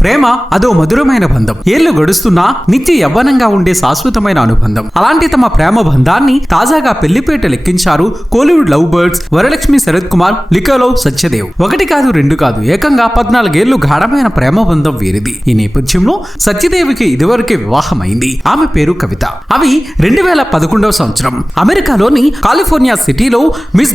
ప్రేమ అదో మధురమైన బంధం. ఏళ్ళు గడుస్తున్నా నిత్య యవ్వనంగా ఉండే శాశ్వతమైన అనుబంధం. అలాంటి తమ ప్రేమ బంధాన్ని తాజాగా పెళ్ళిపేట లెక్కించారు కోలీవుడ్ లవ్ బర్డ్స్ వరలక్ష్మి శరత్ కుమార్ లికోలో సత్యదేవ్. ఒకటి కాదు రెండు కాదు ఏకంగా పద్నాలుగేళ్ళు గాఢమైన ప్రేమ బంధం వీరిది. ఈ నేపథ్యంలో సత్యదేవికి ఇదివరకే వివాహమైంది. ఆమె పేరు కవిత. అవి రెండు వేల పదకొండవ సంవత్సరం. అమెరికాలోని కాలిఫోర్నియా సిటీలో Miss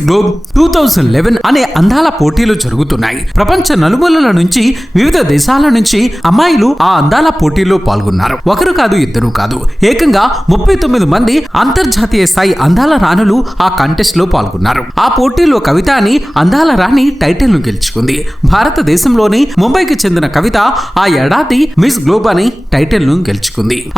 Globe two thousand eleven అనే అందాల పోటీలు జరుగుతున్నాయి. ప్రపంచ నలుమూలల నుంచి వివిధ దేశాల నుంచి అమ్మాయిలు ఆ అందాల పోటీల్లో పాల్గొన్నారు. ఒకరు కాదు ఇద్దరు కాదు. ఏకంగా ముప్పై తొమ్మిది మంది అంతర్జాతీయ స్థాయి అందాల రాణులు ఆ కంటెస్ట్లో పాల్గొన్నారు. ఆ పోటీలో కవిత అని అందాల రాణి టైటిల్ను గెలుచుకుంది. భారతదేశంలోని ముంబైకి చెందిన కవిత ఆ ఏడాది మిస్ గ్లోబ్ అని టైటిల్ను గెలుచుకుంది.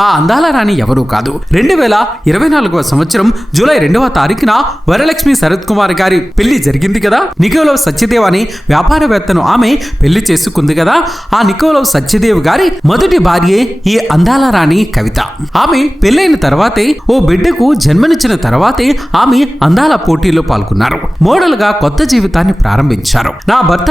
ఆ అందాల రాణి ఎవరూ కాదు. రెండు వేల ఇరవై నాలుగవ సంవత్సరం జూలై రెండవ తారీఖున వరలక్ష్మి శరత్ కుమార్ గారి పెళ్ళి జరిగింది కదా? నికోలవ్ సత్యదేవ్ అనే వ్యాపారవేత్తను ఆమె పెళ్ళి చేసుకుంది కదా? ఆ నికోలవ్ సత్యదేవ్ గారి మొదటి భార్యే ఈ అందాల రాణి కవిత. ఆమె పెళ్ళైన తర్వాతే ఓ బిడ్డకు జన్మనిచ్చిన తర్వాతే ఆమె అందాల పోటీలో పాల్గొన్నారు. మోడల్గా కొత్త జీవితాన్ని ప్రారంభించారు. నా భర్త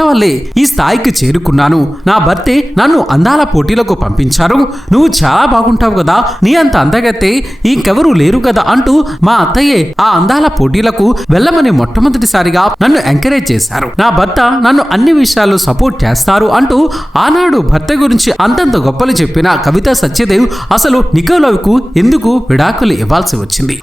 వల్లే ఈ స్థాయికి చేరుకున్నాను. నా భర్తే నన్ను అందాల పోటీలకు పంపించారు. నువ్వు చాలా బాగుంటావు కదా నీ అంత అందగతే ఇంకెవరూ లేరు కదా అంటూ మా అత్తయ్యే ఆ అందాల పోటీలకు వెళ్ళమని మొట్టమొదటిసారిగా నన్ను ఎంకరేజ్ చేశారు. నా భర్త నన్ను అన్ని విషయాల్లో సపోర్ట్ చేస్తారు అంటూ ఆనాడు భర్త గురించి అంతంత గొప్పలు చెప్పిన కవిత సత్యదేవ్ అసలు నికోలవ్కు ఎందుకు విడాకులు ఇవ్వాల్సి వచ్చింది?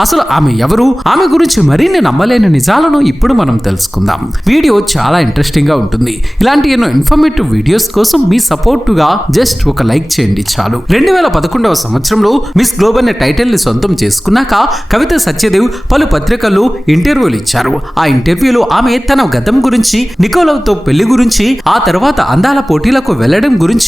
అసలు ఆమె ఎవరు? ఆమె గురించి మరిన్ని నమ్మలేని నిజాలను ఇప్పుడు మనం తెలుసుకుందాం. వీడియో చాలా ఇంట్రెస్టింగ్గా ఉంటుంది. ఇలాంటి ఎన్నో ఇన్ఫర్మేటివ్ వీడియోస్ కోసం మీ సపోర్ట్గా జస్ట్ ఒక లైక్ చేయండి చాలు. రెండు వేల పదకొండవ సంవత్సరంలో మిస్ గ్లోబల్ అనే టైటిల్ని సొంతం చేసుకున్నాక కవిత సత్యదేవ్ పలు పత్రికల్లో ఇంటర్వ్యూలు ఇచ్చారు. ఆ ఇంటర్వ్యూలో ఆమె తన గతం గురించి నికోలవ్తో పెళ్ళి గురించి ఆ తర్వాత అందాల పోటీలకు వెళ్ళడం గురించి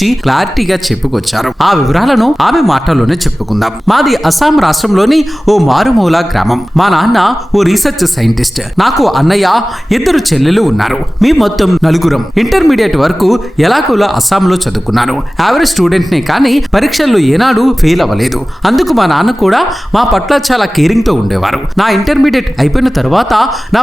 క్లారిటీగా చెప్పుకొచ్చారు. ఆ వివరాలను ఆమె మాటల్లోనే చెప్పుకుందాం. మాది అస్సాం రాష్ట్రంలోని ఓ మారుమూల గ్రామం. మా నాన్న ఓ రీసెర్చ్ సైంటిస్ట్. నాకు అన్నయ్య ఇద్దరు చెల్లెలు ఉన్నారు. మీ మొత్తం నలుగురం. ఇంటర్మీడియట్ వరకు ఎలాగోలా అస్సాంలో చదువుకున్నాను. యావరేజ్ స్టూడెంట్ నే కానీ పరీక్షల్లో ఏనాడు ఫెయిల్ అవ్వలేదు. అందుకు మా నాన్న కూడా మా పట్ల చాలా కేరింగ్తో ఉండేవారు. నా ఇంటర్మీడియట్ అయిపోయిన తర్వాత నా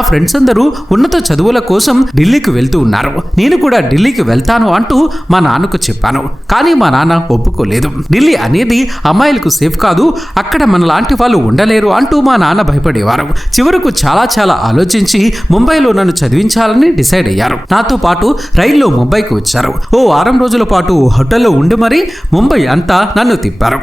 ఫ్రెండ్స్ అందరూ ఉన్నత చదువుల కోసం ఢిల్లీకి వెళ్తూ ఉన్నారు. నేను కూడా ఢిల్లీకి వెళ్తాను అంటూ మా నాన్నకు చెప్పాను కానీ మా నాన్న ఒప్పుకోలేదు. ఢిల్లీ అనేది అమ్మాయిలకు సేఫ్ కాదు అక్కడ మన లాంటి వాళ్ళు ఉండలేరు అంటూ మా నాన్న భయపడేవారు. చివరకు చాలా చాలా ఆలోచించి ముంబైలో నన్ను చదివించాలని డిసైడ్ అయ్యారు. నాతో పాటు రైల్లో ముంబైకి వచ్చారు. ఓ వారం రోజుల పాటు హోటల్లో ఉండి మరి ముంబై అంతా నన్ను తిప్పారు.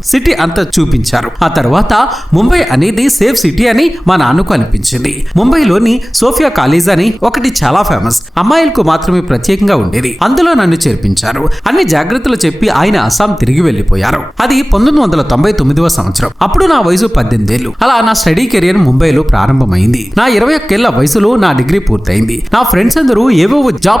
సిటీ అంతా చూపించారు. ఆ తర్వాత ముంబై అనేది సేఫ్ సిటీ అని మా నాన్నకు అనిపించింది. ముంబైలోని సోఫియా కాలేజ్ అని ఒకటి చాలా ఫేమస్ అమ్మాయిలకు మాత్రమే ప్రత్యేకంగా ఉండేది. అందులో నన్ను చేర్పించారు. అన్ని జాగ్రత్తలు చెప్పి ఆయన అస్సాం తిరిగి వెళ్ళిపోయారు అది పంతొమ్మిది వందల తొంభై తొమ్మిదవ సంవత్సరం. అప్పుడు నా వయసు పద్దెనిమిది ఏళ్ళు అలా నా స్టడీ కెరియర్ ముంబైలో ప్రారంభమైంది. నా ఇరవై ఒక్కేళ్ళ వయసులో నా డిగ్రీ పూర్తయింది. నా ఫ్రెండ్స్ అందరూ ఏవేవో జాబ్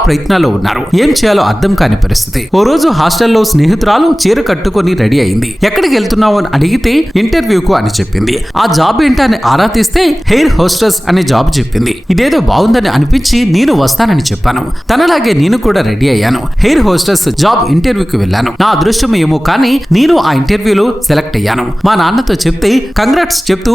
ప్రయత్నాల్లో ఉన్నారు. ఏం చేయాలో అర్థం కాని పరిస్థితి. ఓ రోజు హాస్టల్లో స్నేహితురాలు చీర కట్టుకొని రెడీ అయింది. ఎక్కడికి వెళ్తున్నావు అని అడిగితే ఇంటర్వ్యూకు అని చెప్పింది. ఆ జాబ్ ఏంటని ఆరా తీస్తే హెయిర్ హోస్టర్స్ అనే జాబ్ చెప్పింది. ఇదేదో బాగుందని అనిపించి నేను వస్తానని చెప్పాను. తనలాగే నేను కూడా రెడీ అయ్యాను. హెయిర్ హోస్టెస్ జాబ్ ఇంటర్వ్యూకి వెళ్ళాను. నా అదృష్టం ఏమో కానీ నేను ఆ ఇంటర్వ్యూలో సెలెక్ట్ అయ్యాను. మా నాన్నతో చెప్తే కంగ్రాట్స్ చెప్తూ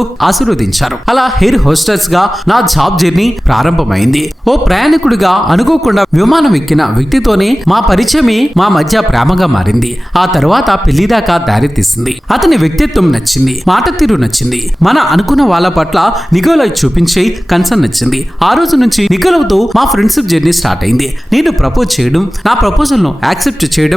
ఆశీర్వదించారు. అలా హెయిర్ హోస్టెస్గా నా జాబ్ జర్నీ ప్రారంభమైంది. ఓ ప్రయాణికుడిగా అనుకోకుండా విమానం ఎక్కిన వ్యక్తితోనే మా పరిచయమే మా మధ్య ప్రేమగా మారింది. ఆ తర్వాత పెళ్ళిదాకా దారితీసింది. దారి తీసింది అతని వ్యక్తిత్వం నచ్చింది. మాట తీరు నచ్చింది. మన అనుకున్న వాళ్ళ పట్ల నికోలవ్ చూపించే కన్సర్న్ నచ్చింది. ఆ రోజు నుంచి నికోలవ్తో మా ఫ్రెండ్షిప్ జర్నీ స్టార్ట్ అయింది. నేను ప్రపోజ్ చేయడం నా ప్రపోజల్ను యాక్సెప్ట్ చేయడం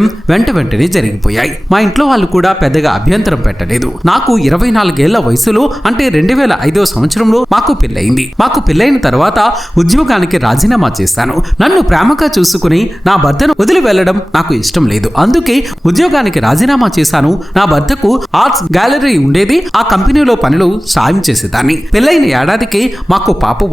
వెంట వెంటనే జరిగిపోయాయి. మా ఇంట్లో వాళ్ళు కూడా పెద్దగా అభ్యంతరం పెట్టలేదు. నాకు ఇరవై నాలుగేళ్ళ వయసులో అంటే రెండు వేల ఐదో సంవత్సరంలో మాకు పెళ్ళయింది. మాకు పెళ్ళైన తర్వాత ఉద్యోగానికి రాజీనామా చేశాను. నన్ను ప్రేమగా చూసుకుని నా భర్తను వదిలి వెళ్ళడం నాకు ఇష్టం లేదు. అందుకే ఉద్యోగానికి రాజీనామా చేశాను. నా భర్తకు ఆర్ట్స్ గ్యాలరీ ఉండేది. ఆ కంపెనీలో పనులు సాయం చేసేదాన్ని. పెళ్ళైన ఏడాదికి మాకు పాప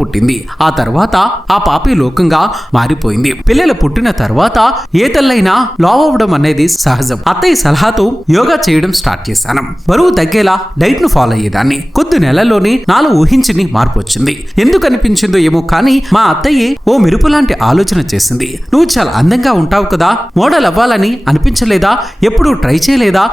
పుట్టింది. ఆ తర్వాత ఆ పాపి లోకంగా మారిపోయింది. పిల్లలు పుట్టిన తర్వాత ఏ తల్లైనా లావ్ అవ్వడం అనేది సహజం. అత్తయ్య సలహాతో యోగా చేయడం స్టార్ట్ చేశాను. బరువు తగ్గేలా డైట్ను ఫాలో అయ్యేదాన్ని. కొద్ది నెలల్లోనే నాలో ఊహించని మార్పు వచ్చింది. ఎందుకు అనిపించిందో ఏమో కానీ మా అత్తయ్య ఓ మెరుపు లాంటి ఆలోచన చేసింది. నువ్వు చాలా అందంగా ఉంటావు కదా మోడల్ అవ్వాలని అనిపించలేదా ఎప్పుడు ట్రై చేయలేదా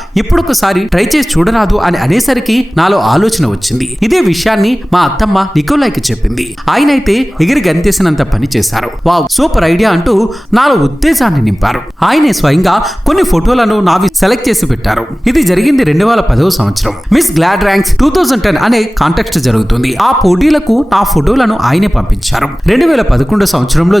ఇప్పుడొకసారి ట్రై చేసి చూడరాదు అని అనేసరికి నాలో ఆలోచన వచ్చింది. ఇదే విషయాన్ని మా అత్తమ్మ నికోలాయ్కి చెప్పింది. ఆయనైతే ఎగిరి గంతేసినంత పని చేశారు. వావ్ సూపర్ ఐడియా అంటూ నాలో ఉత్తేజాన్ని నింపారు. ఆయనే స్వయంగా గా కొన్ని ఫోటోలను నావి సెలెక్ట్ చేసి పెట్టారు. ఇది జరిగింది రెండు వేల పదవ సంవత్సరం. Miss Gladrags two thousand ten అనే కాంటెక్ట్ జరుగుతుంది. ఆ పోటీలకు నా ఫోటోలను ఆయనే పంపించారు. రెండు వేల పదకొండు సంవత్సరంలో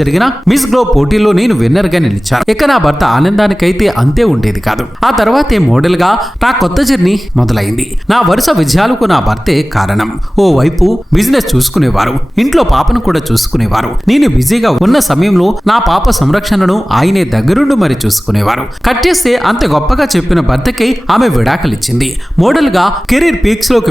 జరిగిన మిస్ గ్లో పోటీలో నేను విన్నర్గా నిలిచాను. ఇక నా భర్త ఆనందానికైతే అంతే ఉండేది కాదు. ఆ తర్వాతే మోడల్గా నా కొత్త జర్నీ మొదలైంది. నా వరుస విజయాలకు నా భర్తే కారణం. ఓ వైపు బిజినెస్ చూసుకునేవారు. ఇంట్లో పాపను కూడా చూసుకునేవారు. నేను బిజీగా ఉన్న సమయంలో నా పాప సంరక్షణను ఆయనే దగ్గరుండి మరి చూసుకునేవారు. కట్ చేస్తే అంత గొప్పగా చెప్పిన భర్తకి ఆమె విడాకలిచ్చింది. మోడల్గా కెరీర్ పీక్స్లోకి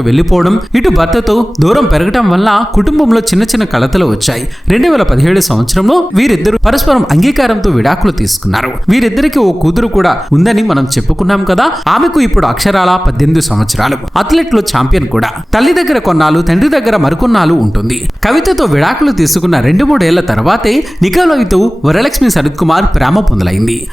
వెళ్ళిపోవడం ఇటు భర్తతో దూరం పెరగడం వల్ల కుటుంబంలో చిన్న చిన్న కలతలు వచ్చాయి. రెండు వేల పదిహేడు సంవత్సరంలో వీరిద్దరు పరస్పరం అంగీకారంతో విడాకులు తీసుకున్నారు. వీరిద్దరికి ఓ కూతురు కూడా ఉందని మనం చెప్పుకున్నాం కదా ఆమెకు ఇప్పుడు అక్షరాల పద్దెనిమిది సంవత్సరాలు. అథ్లెట్లు చాంపియన్ ఛాంపియన్ కూడా. తల్లి దగ్గర కొన్నాళ్ళు తండ్రి దగ్గర మరికొన్నాళ్ళు ఉంటుంది. కవితతో విడాకులు తీసుకున్న రెండు మూడేళ్ళ తర్వాతే నికోలవితో వరలక్ష్మి సరత్ కుమార్ ప్రేమ పొందలైంది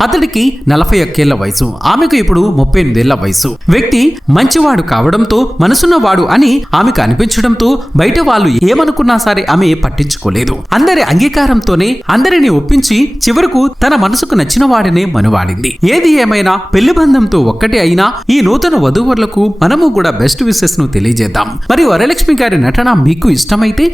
అతడికి నలభై ఒక్కేళ్ళ వయసు. ఆమెకు ఇప్పుడు ముప్పై ఎనిమిదేళ్ళ వయసు. వ్యక్తి మంచివాడు కావడంతో మనసున్నవాడు అని ఆమెకు అనిపించడంతో బయట వాళ్ళు ఏమనుకున్నా సరే ఆమె పట్టించుకోలేదు. అందరి అంగీకారంతోనే అందరిని ఒప్పించి చివరకు తన మనసుకు నచ్చిన వాడినే మనువాడింది. ఏది ఏమైనా పెళ్ళి బంధంతో ఒక్కటే అయినా ఈ నూతన వధూవరులకు మనము కూడా బెస్ట్ విషెస్ను తెలియజేద్దాం. మరి వరలక్ష్మి గారి నటన మీకు ఇష్టమైతే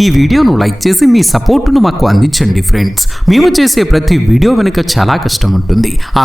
ఈ వీడియోను లైక్ చేసి మీ సపోర్టును మాకు అందించండి ఫ్రెండ్స్. మేము చేసే ప్రతి వీడియో వెనుక చాలా కష్టం ఉంటుంది. ఆ